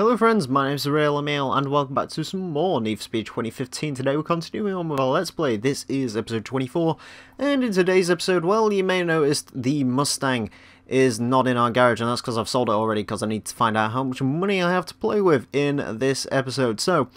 Hello friends, my name is Real Emile and welcome back to some more Need for Speed 2015. Today we're continuing on with our Let's Play. This is episode 24 and in today's episode, well you may have noticed the Mustang is not in our garage and that's because I've sold it already because I need to find out how much money I have to play with in this episode. So,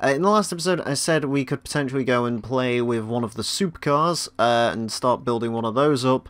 uh, in the last episode I said we could potentially go and play with one of the supercars uh, and start building one of those up.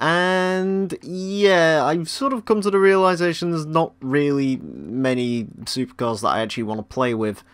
And yeah, I've sort of come to the realization there's not really many supercars that I actually want to play with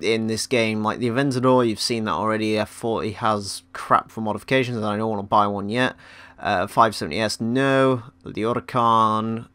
in this game. Like the Aventador, you've seen that already. F40 has crap for modifications, and I don't want to buy one yet. Uh, 570S, no. The Huracan,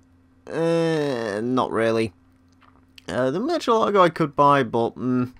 uh, not really. Uh, the Murcielago I could buy, but mm,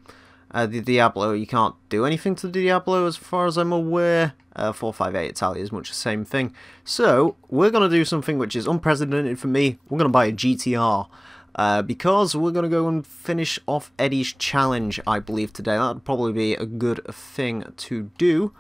uh, the Diablo, you can't do anything to the Diablo as far as I'm aware. Uh, 458 Italia is much the same thing. So, we're going to do something which is unprecedented for me. We're going to buy a GTR. Uh, because we're going to go and finish off Eddie's challenge, I believe, today. That would probably be a good thing to do.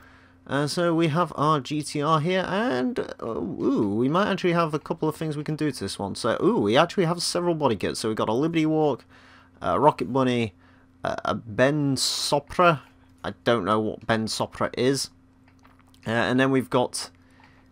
Uh, so we have our GTR here, and uh, ooh, we might actually have a couple of things we can do to this one. So, ooh, we actually have several body kits. So we've got a Liberty Walk, a Rocket Bunny, a Ben Sopra. I don't know what Ben Sopra is. Uh, and then we've got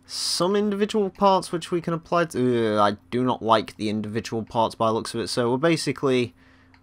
some individual parts which we can apply to... Uh, I do not like the individual parts by looks of it. So we're basically...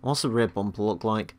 What's the rear bumper look like?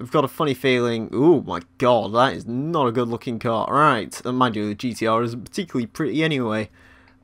I've got a funny feeling... Oh my god, that is not a good looking car. Right, mind you, the GTR isn't particularly pretty anyway.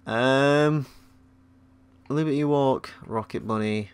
Um, Liberty Walk, Rocket Bunny.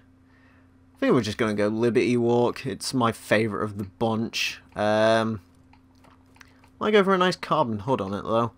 Think we're just going to go Liberty Walk. It's my favourite of the bunch. Um, I go for a nice carbon hood on it though.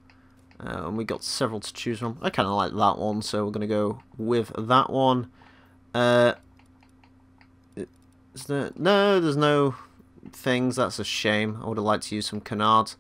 Uh, and we got several to choose from. I kind of like that one, so we're going to go with that one. Uh, is there, no, there's no things. That's a shame. I would have liked to use some canards.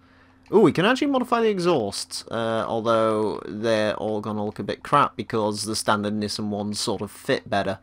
Oh, we can actually modify the exhausts, uh, although they're all going to look a bit crap because the standard Nissan ones sort of fit better.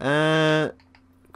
Uh,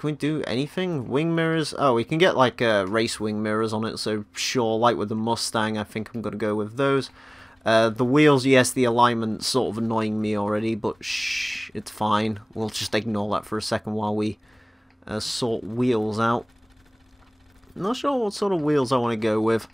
can we do anything? Wing mirrors? Oh, we can get like uh, race wing mirrors on it, so sure, like with the Mustang, I think I'm going to go with those. Uh, the wheels, yes, the alignment's sort of annoying me already, but shh, it's fine. We'll just ignore that for a second while we uh, sort wheels out. Not sure what sort of wheels I want to go with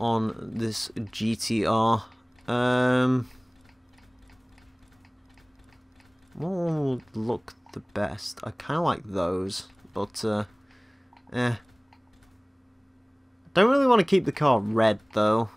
on this GTR. Um, look the best. I kind of like those, but, uh, eh. Don't really want to keep the car red, though.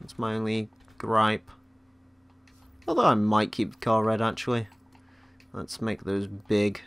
That's my only gripe. Although I might keep the car red, actually. Let's make those big.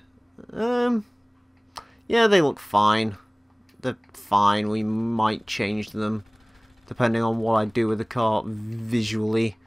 Um, yeah, they look fine. They're fine. We might change them, depending on what I do with the car visually.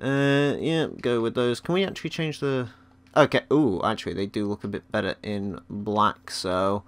Uh, yeah, go with those. Can we actually change the Okay, ooh, actually, they do look a bit better in black, so...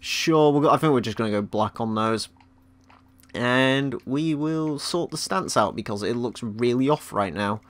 Sure, we'll go, I think we're just going to go black on those. And we will sort the stance out, because it looks really off right now.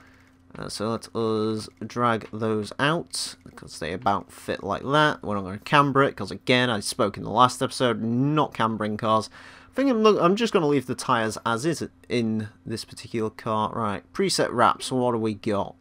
Uh, so let us drag those out, because they about fit like that. We're not going to camber it, because again, I spoke in the last episode, not cambering cars. I think I'm, I'm just going to leave the tyres as is in this particular car. Right, preset wraps, what do we got?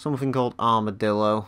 Something called Armadillo.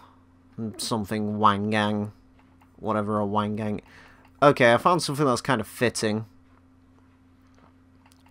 Something Wangang. Whatever a Wangang. Okay, I found something that's kind of fitting.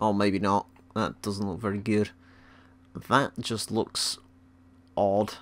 Or maybe not. That doesn't look very good. That just looks odd.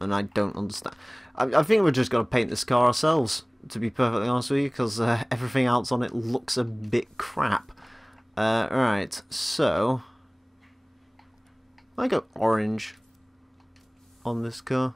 And I don't understand. I, I think we're just going to paint this car ourselves, to be perfectly honest with you, because uh, everything else on it looks a bit crap. Uh, so... I go orange on this car.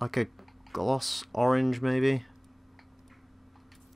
Like a gloss orange, maybe.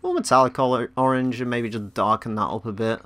Or metallic color orange, and maybe just darken that up a bit.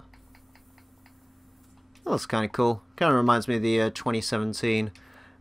that's kind of cool. Kind of reminds me of the uh, 2017.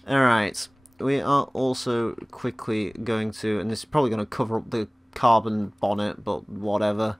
Alright, we are also quickly going to, and this is probably going to cover up the carbon bonnet, but whatever.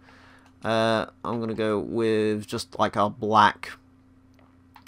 Uh, I'm going to go with just like our black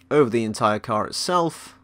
over the entire car itself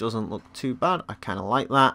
doesn't look too bad. I kind of like that.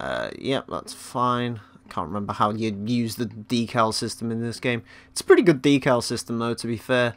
Uh, yep, that's fine. I can't remember how you use the decal system in this game. It's a pretty good decal system though, to be fair.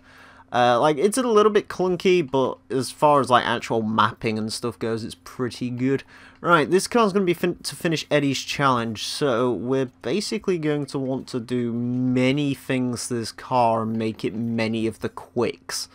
Uh, like, it's a little bit clunky, but as far as, like, actual mapping and stuff goes, it's pretty good. Right, this car's going to be fin to finish Eddie's challenge, so we're basically going to want to do many things to this car and make it many of the quicks.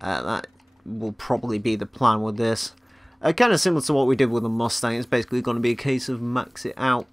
Uh, that will probably be the plan with this. Uh, kind of similar to what we did with the Mustang, it's basically going to be a case of max it out.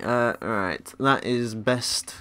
Uh, Alright, that is best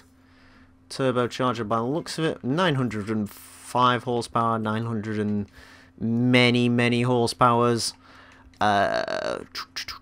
turbocharger by the looks of it. 905 horsepower, 900 and many, many horsepowers. Uh,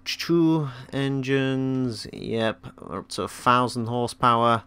two engines, yep, up to 1,000 horsepower,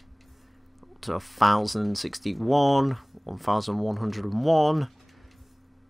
up to 1,061, 1,101.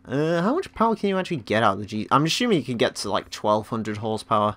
Uh, how much power can you actually get out of the G? I'm assuming you can get to like 1200 horsepower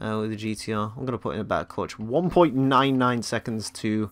uh, with the GTR. I'm gonna put in a better clutch. 1.99 seconds to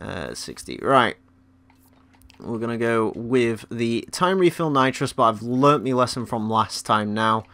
uh, 60. Right. We're going to go with the time refill nitrous, but I've learnt my lesson from last time now.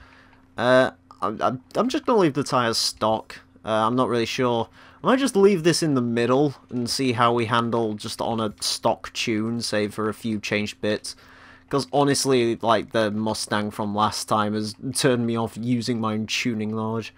Uh, I, am just going to leave the tyres stock. Uh, I'm not really sure. I might just leave this in the middle and see how we handle just on a stock tune, save for a few changed bits. Because honestly, like the Mustang from last time has turned me off using my own tuning knowledge.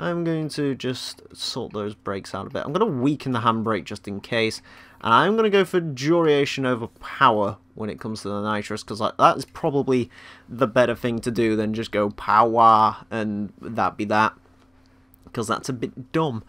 I'm going to just sort those brakes out a bit. I'm going to weaken the handbrake just in case. And I'm going to go for duration over power when it comes to the nitrous, because like, that is probably the better thing to do than just go power and that be that. Because that's a bit dumb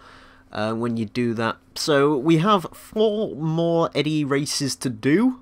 uh, when you do that. So we have four more Eddie races to do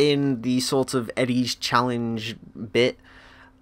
in the sort of Eddie's challenge bit.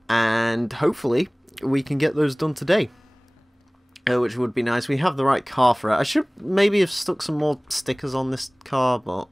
And hopefully we can get those done today uh, which would be nice. We have the right car for it. I should maybe have stuck some more stickers on this car, but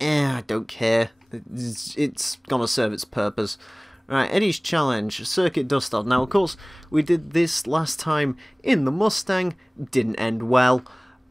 eh, I don't care. It's, it's gonna serve its purpose. Right, Eddie's Challenge, Circuit Dust Off. Now, of course, we did this last time in the Mustang. Didn't end well.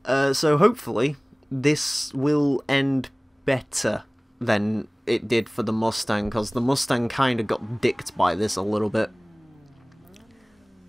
Uh, so hopefully, this will end better than it did for the Mustang, because the Mustang kind of got dicked by this a little bit.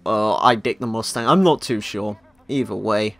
Uh, I dick the Mustang. I'm not too sure. Either way.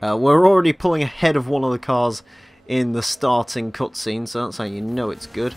Uh, we're already pulling ahead of one of the cars in the starting cutscene, so that's how you know it's good.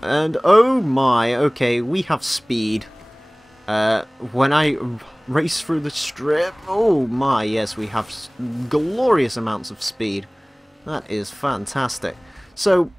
And oh my, okay, we have speed. Uh, when I race through the strip, oh my, yes, we have glorious amounts of speed. That is fantastic. So,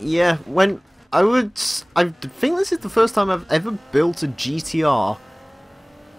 yeah, when I would, I think this is the first time I've ever built a GTR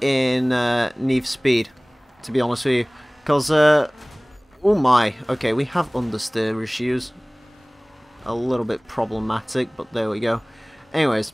in uh, Need Speed, to be honest with you. Because, uh, oh my, okay, we have understeer issues. A little bit problematic, but there we go. Anyways,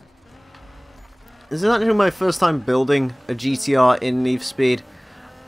this is actually my first time building a GTR in Need Speed.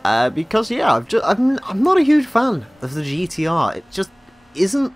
Uh, because, yeah, I've just, I'm, I'm not a huge fan of the GTR. It just isn't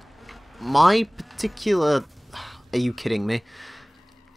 my particular... Are you kidding me?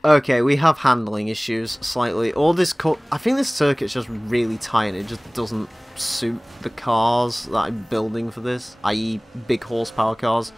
Okay, we have handling issues slightly. All this I think this circuit's just really tight it just doesn't suit the cars that I'm building for this, i.e. big horsepower cars.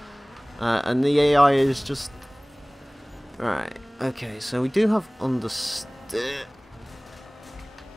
Uh, and the AI is just... Right, okay, so we do have understeer.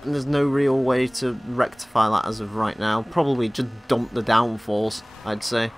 And there's no real way to rectify that as of right now. Probably just dump the downforce, I'd say.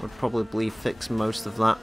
Would probably fix most of that.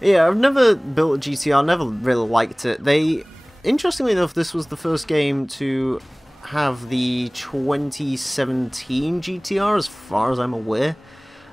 Yeah, I've never built a GTR, never really liked it. They, interestingly enough, this was the first game to have the 2017 GTR, as far as I'm aware.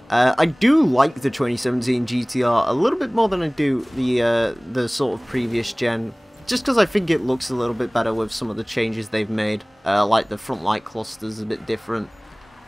Uh, I do like the 2017 GTR a little bit more than I do the uh, the sort of previous gen, just because I think it looks a little bit better with some of the changes they've made, uh, like the front light clusters a bit different,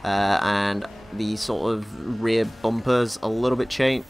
uh, and the sort of rear bumpers a little bit changed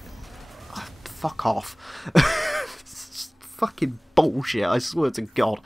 fuck off. fucking bullshit, I swear to God.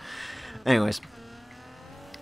Anyways.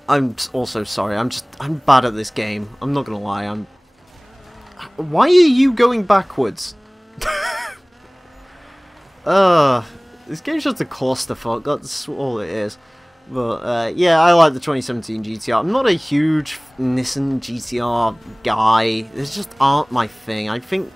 I'm also sorry, I'm just, I'm bad at this game. I'm not gonna lie, I'm... Why are you going backwards? uh, this game's just a clusterfuck, that's all it is. But, uh, yeah, I like the 2017 GTR. I'm not a huge Nissan GTR guy. They just aren't my thing. I think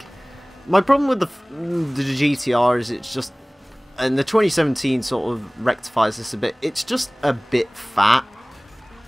my problem with the, the GTR is it's just, and the 2017 sort of rectifies this a bit, it's just a bit fat.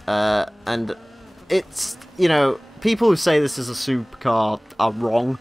Uh, and it's, you know, people who say this is a supercar are wrong.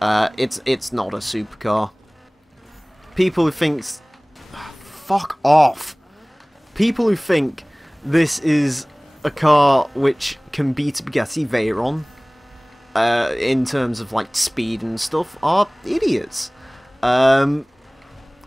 Uh, it's it's not a supercar. People who think... Fuck off. People who think this is a car which can beat Bugatti Veyron uh, in terms of like speed and stuff are idiots. Um,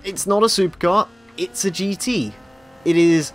it's not a supercar, it's a GT. It is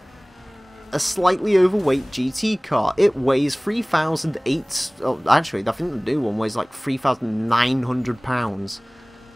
a slightly overweight GT car. It weighs 3,008... Oh, actually, I think the new one weighs like 3,900 pounds.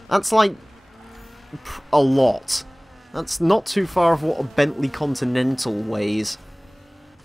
That's like a lot. That's not too far of what a Bentley Continental weighs.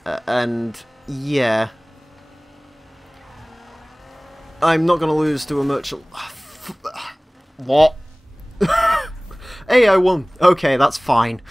Uh, and, yeah. I'm not going to lose to a merchant... What? hey, I won. Okay, that's fine.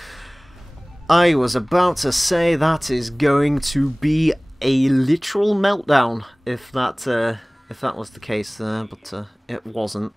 I was about to say that is going to be a literal meltdown if that uh, if that was the case there, but uh, it wasn't.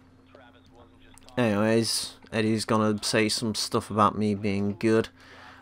Anyways, Eddie's gonna say some stuff about me being good.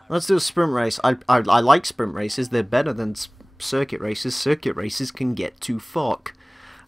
Let's do a sprint race. I, I, I like sprint races. They're better than circuit races. Circuit races can get too fuck.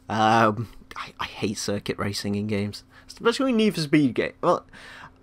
Um, I, I hate circuit racing in games, especially Need for Speed game. Well,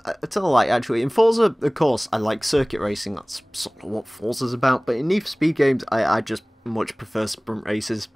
I tell a lie, actually. In Forza, of course, I like circuit racing. That's sort of what Forza's about. But in Need for Speed games, I, I just much prefer sprint races.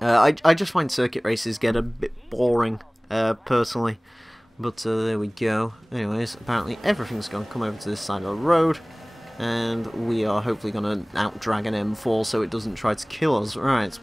Uh, I, I just find circuit races get a bit boring, uh, personally. But uh, there we go. Anyways, apparently everything's going to come over to this side of the road. And we are hopefully going to out-drag an M4 so it doesn't try to kill us. Right.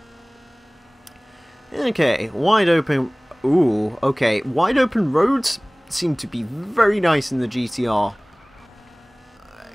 Okay, wide open... Ooh, okay. Wide open roads seem to be very nice in the GTR.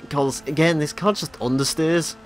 Because, again, this car just understeers.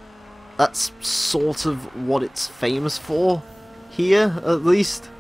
That's sort of what it's famous for. Here, at least.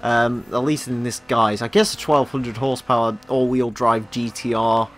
Um, at least in this guise. I guess a 1200 horsepower all-wheel drive GTR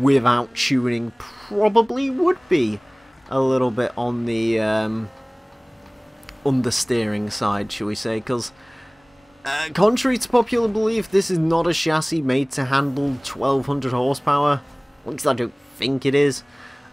without tuning probably would be a little bit on the um, understeering side, shall we say, because uh, contrary to popular belief, this is not a chassis made to handle 1200 horsepower. At least I don't think it is.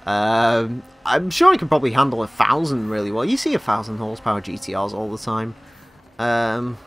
Um, I'm sure it can probably handle a thousand really well. You see a thousand horsepower GTRs all the time. Um,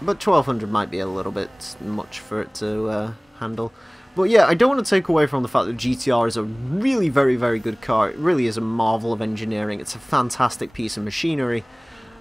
but 1200 might be a little bit much for it to uh, handle. But yeah, I don't want to take away from the fact that GTR is a really very, very good car. It really is a marvel of engineering. It's a fantastic piece of machinery.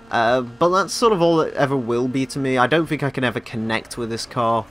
Uh, but that's sort of all it ever will be to me. I don't think I can ever connect with this car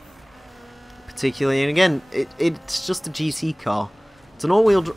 particularly. And again, it, it's just a GT car. It's an all-wheel...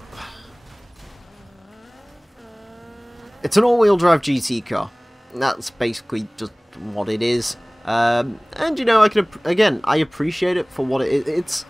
It's an all-wheel drive GT car. That's basically just what it is. Um, and you know, I can again, I appreciate it for what it is. It's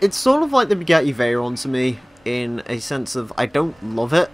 it's sort of like the Bugatti Veyron to me in a sense of I don't love it,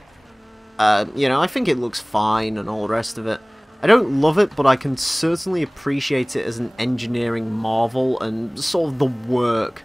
uh, you know, I think it looks fine and all the rest of it. I don't love it, but I can certainly appreciate it as an engineering marvel, and sort of the work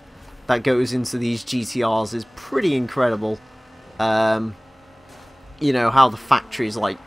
that goes into these GTRs is pretty incredible. Um, you know, how the factory's like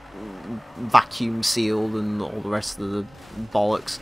vacuum sealed and all the rest of the bollocks.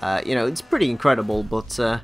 Uh, you know, it's pretty incredible, but uh,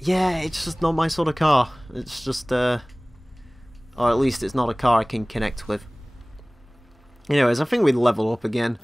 yeah, it's just not my sort of car. It's just, uh, or at least it's not a car I can connect with. Anyways, I think we level up again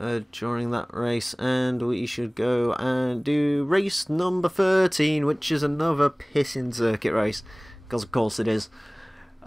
uh, during that race, and we should go and do race number 13, which is another pissing circuit race, because of course it is,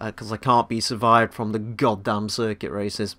because uh, I can't be survived from the goddamn circuit races.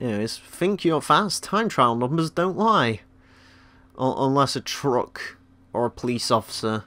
Anyways, think you're fast, time trial numbers don't lie. U unless a truck, or a police officer,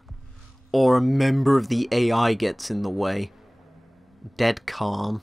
or a member of the AI gets in the way. Dead calm.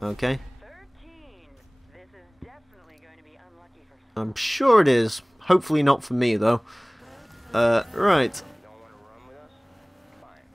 Okay. I'm sure it is. Hopefully not for me, though. Uh, right.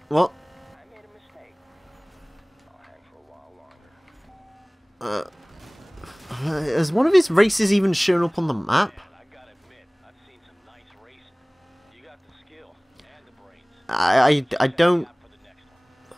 What? Uh, has one of his races even shown up on the map? I, I, I don't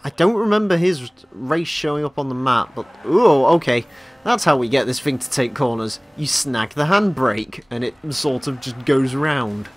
I don't remember his race showing up on the map, but... Oh, okay. That's how we get this thing to take corners. You snag the handbrake, and it sort of just goes round.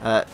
Uh,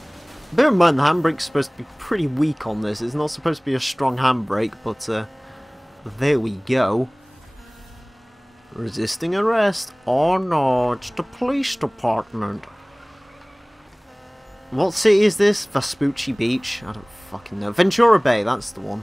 bear in mind, the handbrake's supposed to be pretty weak on this. It's not supposed to be a strong handbrake, but uh, there we go. Resisting arrest. or not, the police department. What city is this? Vespucci Beach? I don't fucking know. Ventura Bay, that's the one.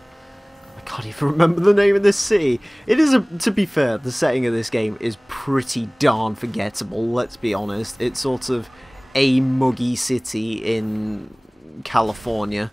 I can't even remember the name of this city. It is, a, to be fair, the setting of this game is pretty darn forgettable, let's be honest. It's sort of a muggy city in California.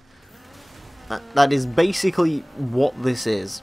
That, that is basically what this is.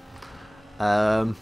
Um,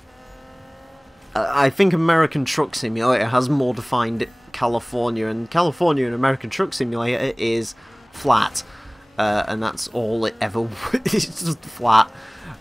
I think American Truck Simulator has more defined California, and California in American Truck Simulator is flat. Uh, and that's all it ever is, just flat.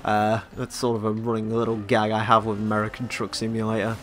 Uh, that's sort of a running little gag I have with American Truck Simulator.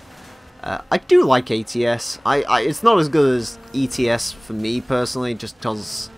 Uh, I do like ATS. I, I, it's not as good as ETS for me personally, just because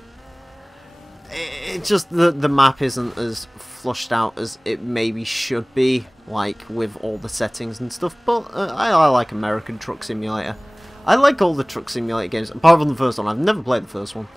it, it just the the map isn't as flushed out as it maybe should be, like with all the settings and stuff. But uh, I, I like American Truck Simulator. I like all the Truck Simulator games, apart from the first one. I've never played the first one.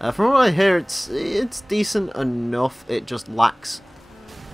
Uh, from what I hear, it's it's decent enough. It just lacks.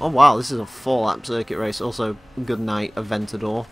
Oh wow, this is a four lap circuit race. Also, good night, Aventador.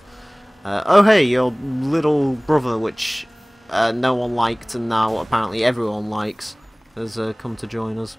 Uh, oh hey, your little brother, which uh, no one liked, and now apparently everyone likes, has uh, come to join us.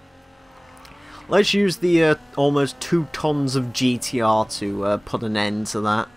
Let's use the uh, almost two tons of GTR to uh, put an end to that.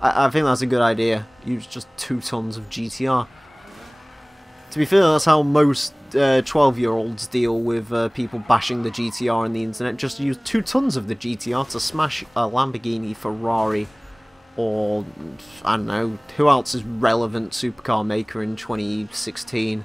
I, I think that's a good idea. Use just two tons of GTR. To be fair, that's how most 12-year-olds uh, deal with uh, people bashing the GTR on the internet. Just use two tons of the GTR to smash a Lamborghini, Ferrari, or, I don't know, who else is relevant supercar maker in 2016?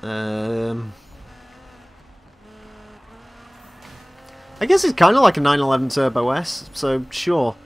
Um... I guess it's kind of like a 911 Turbo S, so sure.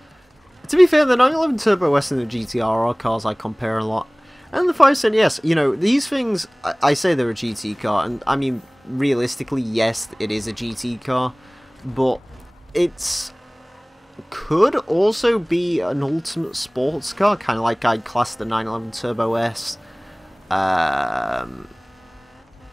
To be fair, the 911 Turbo S and the GTR are cars I compare a lot. And the five said yes. you know, these things, I, I say they're a GT car, and I mean, realistically, yes, it is a GT car, but it's could also be an ultimate sports car, kind of like I'd class the 911 Turbo S. Um,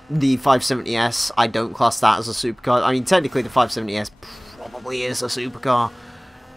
the 570S, I don't class that as a supercar. I mean, technically the 570S probably is a supercar.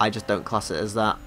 I just don't class it as that.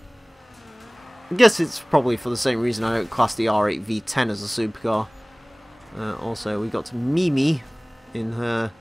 I guess it's probably for the same reason I don't class the R8 V10 as a supercar. Uh, also, we got Mimi in her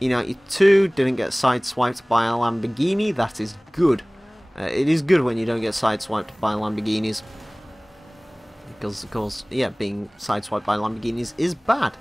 E92. Didn't get sideswiped by a Lamborghini. That is good. Uh, it is good when you don't get sideswiped by Lamborghinis. Because, of course, yeah, being sideswiped by Lamborghinis is bad.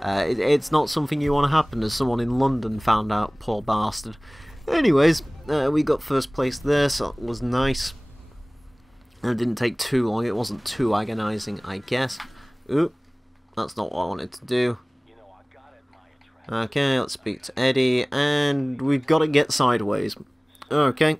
Uh, it, it's not something you want to happen, as someone in London found out, poor bastard. Anyways, uh, we got first place there, so it was nice. And it didn't take too long, it wasn't too agonising, I guess. Oop, that's not what I wanted to do. Okay, let's speak to Eddie, and we've got to get sideways. Okay.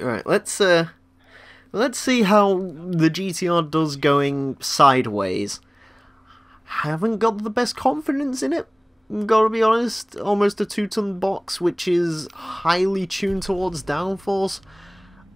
Alright, let's, uh, let's see how the GTR does going sideways. Haven't got the best confidence in it, gotta be honest. Almost a two-ton box, which is highly tuned towards downforce.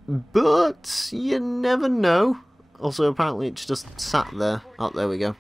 But you never know. Also, apparently it's just sat there. Oh, there we go.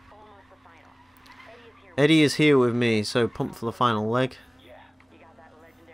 Eddie is here with me, so pump for the final leg.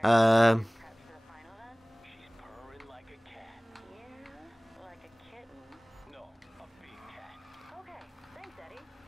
Um,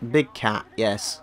big cat, yes.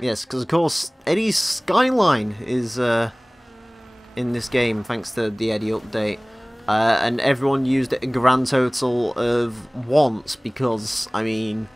Yes, because of course Eddie's Skyline is uh, in this game thanks to the Eddie update. Uh, and everyone used it a grand total of once because, I mean,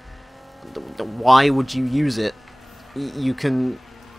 why would you use it? you can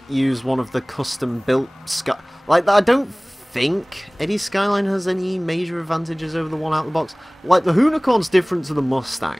use one of the custom built sky... Like, I don't think Eddie Skyline has any major advantages over the one out of the box. Like, the Hoonicorn's different to the Mustang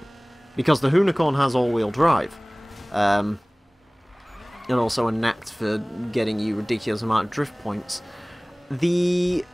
because the Hoonicorn has all-wheel drive. Um, and also a knack for getting you ridiculous amount of drift points. The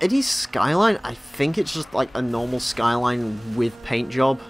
Eddie's Skyline, I think it's just like a normal Skyline with paint job.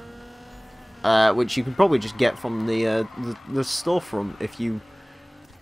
Uh, which you could probably just get from the, uh, the, the storefront if you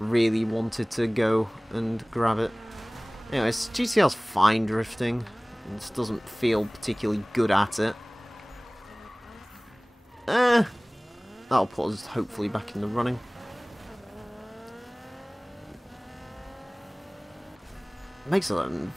really wanted to go and grab it. Anyways, GTR's fine drifting. It just doesn't feel particularly good at it. Eh, that'll put us hopefully back in the running. Makes a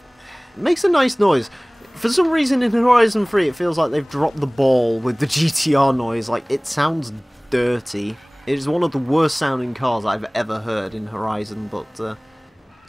makes a nice noise. For some reason in Horizon 3 it feels like they've dropped the ball with the GTR noise. Like, it sounds dirty. It is one of the worst sounding cars I've ever heard in Horizon, but uh,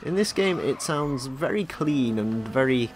in this game it sounds very clean and very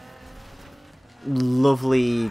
lovely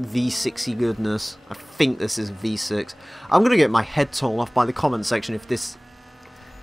V6y goodness. I think this is V6. I'm going to get my head torn off by the comment section if this...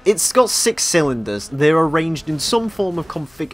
It's got six cylinders. They're arranged in some form of config...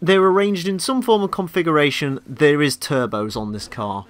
They're arranged in some form of configuration. There is turbos on this car.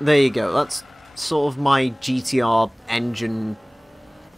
There you go. That's sort of my GTR engine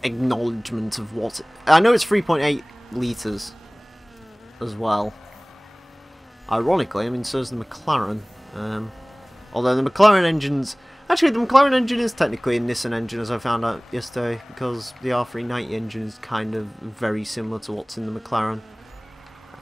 acknowledgement of what... I know it's 3.8 litres as well. Ironically, I mean, so is the McLaren. Um, although the McLaren engine's... Actually, the McLaren engine is technically a Nissan engine, as I found out yesterday, because the R390 engine is kind of very similar to what's in the McLaren.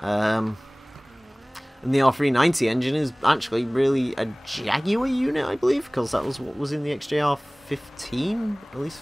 Um, and the R390 engine is actually really a Jaguar unit, I believe, because that was what was in the XJR15, at least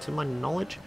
to my knowledge.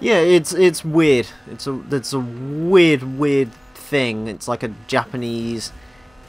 Yeah, it's it's weird. It's a it's a weird weird thing. It's like a Japanese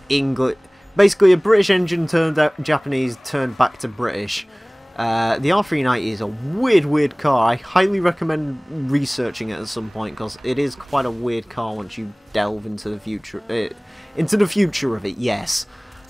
English, basically a British engine turned out Japanese turned back to British. Uh, the R390 is a weird, weird car. I highly recommend researching it at some point because it is quite a weird car once you delve into the future, uh, into the future of it. Yes,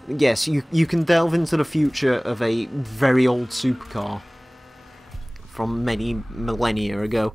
yes, you you can delve into the future of a very old supercar from many millennia ago.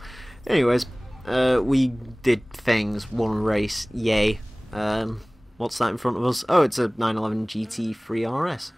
Anyways, uh, we did things, one race, yay. Um, what's that in front of us? Oh, it's a 911 GT3 RS.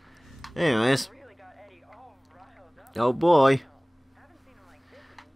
Anyways. Oh boy.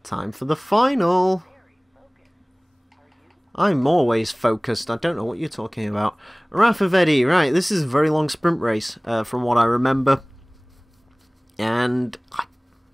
Time for the final. I'm always focused. I don't know what you're talking about. Eddie. Right, this is a very long sprint race, uh, from what I remember. And,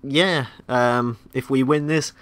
yeah, um, if we win this,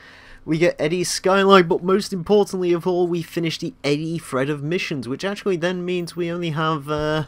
we get Eddie's Skyline, but most importantly of all, we finish the Eddie thread of missions, which actually then means we only have uh,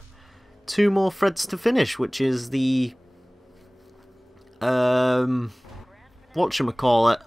two more threads to finish, which is the... Um, whatchamacallit?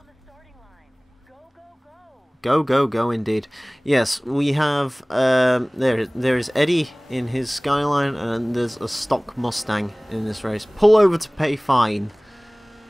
Go, go, go, indeed. Yes, we have, um, there, there is Eddie in his Skyline, and there's a stock Mustang in this race. Pull over to pay fine.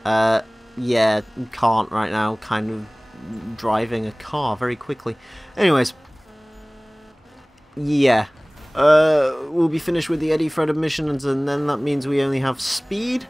Uh, yeah, can't right now, kind of driving a car very quickly. Anyways, yeah, uh, we'll be finished with the Eddie Fred missions, and then that means we only have speed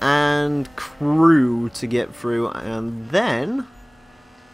and crew to get through, and then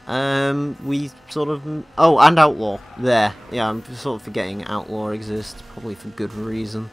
um, we sort of oh, and outlaw there. Yeah, I'm sort of forgetting outlaw exists, probably for good reason,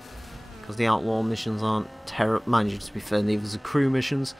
because the outlaw missions aren't terrible. You, to be fair, neither the crew missions.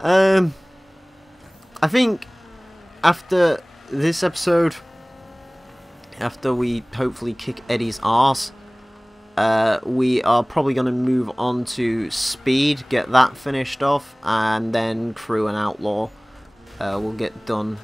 Um, I think after this episode, after we hopefully kick Eddie's ass, uh, we are probably going to move on to Speed, get that finished off, and then Crew and Outlaw uh, will get done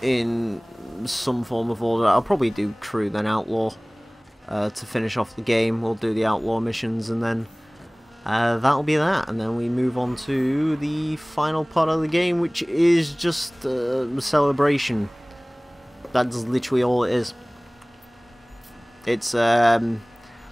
in some form of order. I'll probably do Crew, then Outlaw uh, to finish off the game. We'll do the Outlaw missions, and then uh, that'll be that, and then we move on to the final part of the game, which is just uh, a celebration. That's literally all it is. It's um,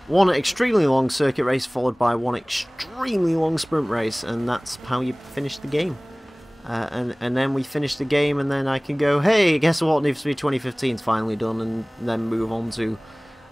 one extremely long circuit race followed by one extremely long sprint race, and that's how you finish the game. Uh, and and then we finish the game, and then I can go, hey, guess what? Need for Speed 2015 is finally done, and then move on to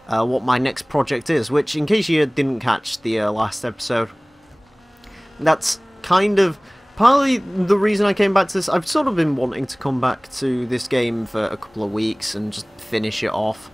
uh, what my next project is, which, in case you didn't catch the uh, last episode, that's kind of partly the reason I came back to this. I've sort of been wanting to come back to this game for a couple of weeks and just finish it off.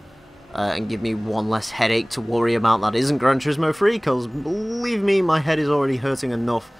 Uh, and give me one less headache to worry about that isn't Gran Turismo 3, because believe me, my head is already hurting enough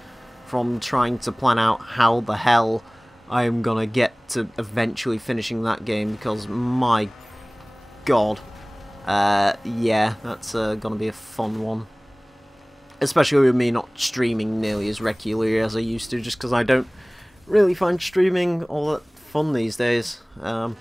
from trying to plan out how the hell I'm gonna get to eventually finishing that game, because my god, uh, yeah, that's uh, going to be a fun one. Especially with me not streaming nearly as regularly as I used to, just because I don't really find streaming all that fun these days. Um,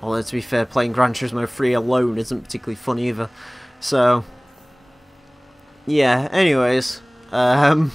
although, to be fair, playing Gran Turismo 3 alone isn't particularly fun either. So, yeah, anyways, um,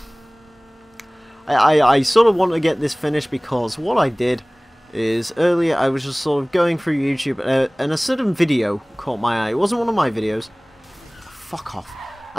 I, I, I sort of want to get this finished because what I did is earlier I was just sort of going through YouTube uh, and a certain video caught my eye. It wasn't one of my videos. Fuck off.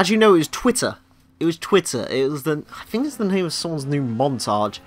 You know, it was Twitter. It was Twitter. It was the I think it's the name of someone's new montage,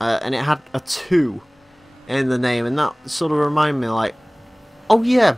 uh, and it had a two in the name, and that sort of reminded me like, oh yeah,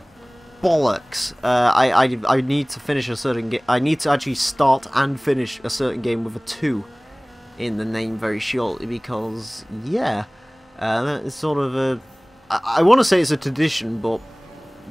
bollocks. Uh, I, I I need to finish a certain game. I need to actually start and finish a certain game with a two in the name very shortly because yeah, uh, is sort of a. I, I want to say it's a tradition, but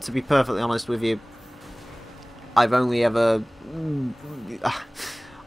to be perfectly honest with you, I've only ever.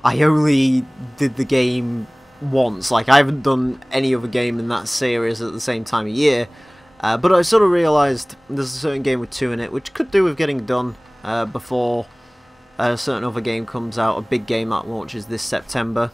I only did the game once. Like, I haven't done any other game in that series at the same time of year. Uh, but I sort of realised there's a certain game with two in it, which could do with getting done uh, before a certain other game comes out, a big game that launches this September.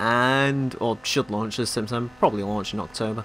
And, or should launch this September, probably launch in October.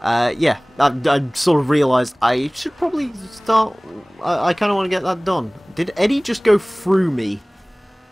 Uh, yeah, I, I, sort of realised I should probably start, I, I kind of want to get that done. Did Eddie just go through me?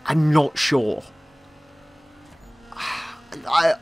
I'm not sure. I,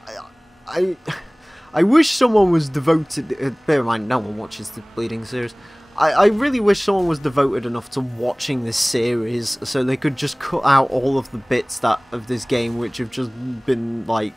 I, I wish someone was devoted, uh, bear in mind no one watches the Bleeding series. I, I really wish someone was devoted enough to watching this series so they could just cut out all of the bits that of this game which have just been like,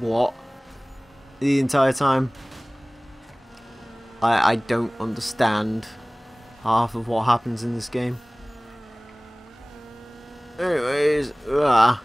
what? The entire time. I, I don't understand half of what happens in this game. Anyways, ah.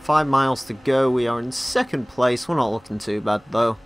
Five miles to go. We are in second place. We're not looking too bad, though.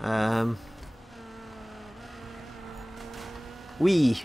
Um, we.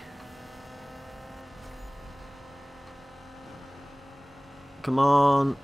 Come on.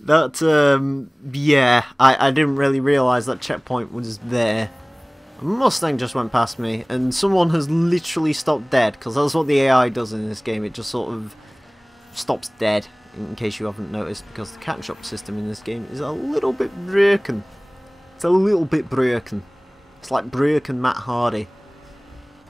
that, um, yeah, I, I didn't really realise that checkpoint was there. A Mustang just went past me, and someone has literally stopped dead, because that's what the AI does in this game, it just sort of stops dead, in case you haven't noticed, because the catch-up system in this game is a little bit broken. It's a little bit broken. It's like broken Matt Hardy.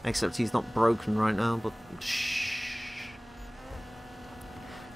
Except he's not broken right now, but shh.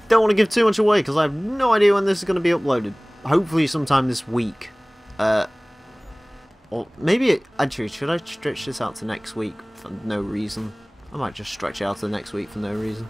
Don't want to give too much away, because I have no idea when this is going to be uploaded. Hopefully sometime this week. Uh, or maybe, it, actually, should I stretch this out to next week for no reason? I might just stretch it out to next week for no reason.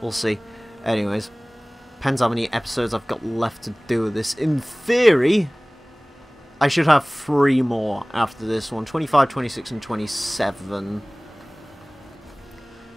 We'll see. Anyways, depends how many episodes I've got left to do with this. In theory, I should have three more after this one. 25, 26, and 27.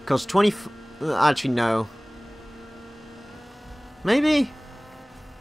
Because 20... Actually, no. Maybe?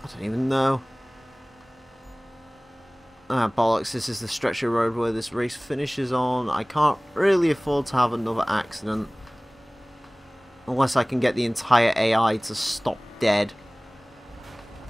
I don't even know. Ah, bollocks, this is the stretch of road where this race finishes on. I can't really afford to have another accident. Unless I can get the entire AI to stop dead.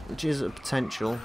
Which is a potential.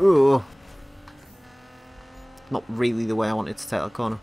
Ooh. Not really the way I wanted to take that corner.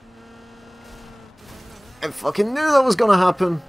I fucking knew that was going to happen.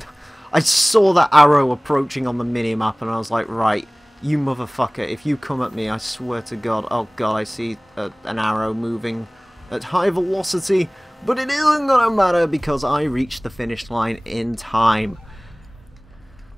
I saw that arrow approaching on the mini-map and I was like, right, you motherfucker, if you come at me, I swear to God, oh God, I see a, an arrow moving at high velocity, but it isn't to matter because I reached the finish line in time.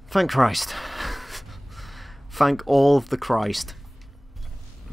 Thank Christ. Thank all of the Christ.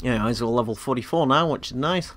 Yeah, he's at level 44 now, which is nice.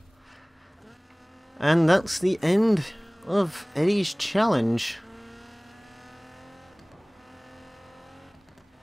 And that's the end of Eddie's challenge.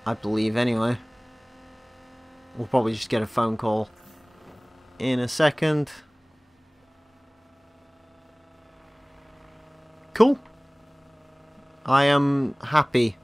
I believe, anyway. We'll probably just get a phone call in a second. Cool. I am happy.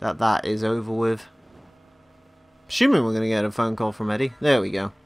That that is over with. Assuming we're going to get a phone call from Eddie. There we go.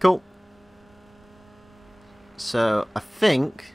Cool. So, I think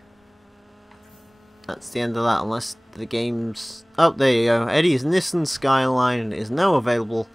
that's the end of that, unless the game's... Oh, there you go. Eddie's Nissan Skyline is now available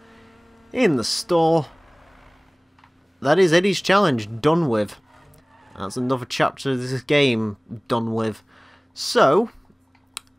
in the store. That is Eddie's challenge done with. That's another chapter of this game done with. So,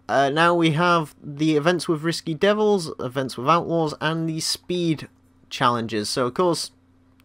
uh, now we have the events with Risky Devils, events with Outlaws, and the speed challenges. So, of course,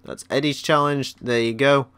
that's Eddie's challenge. There you go.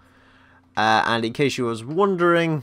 Uh, and in case you was wondering,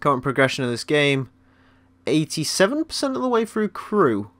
current progression of this game, 87% of the way through crew.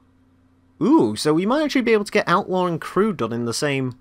Ooh, so we might actually be able to get Outlaw and Crew done in the same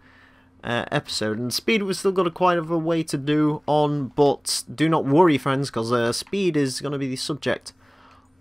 uh, episode. And Speed we've still got a quite of a way to do on, but do not worry, friends, because uh, Speed is going to be the subject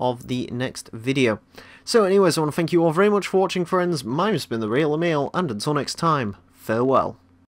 of the next video. So anyways, I want to thank you all very much for watching, friends. My name's been The Real Emile, and until next time, farewell.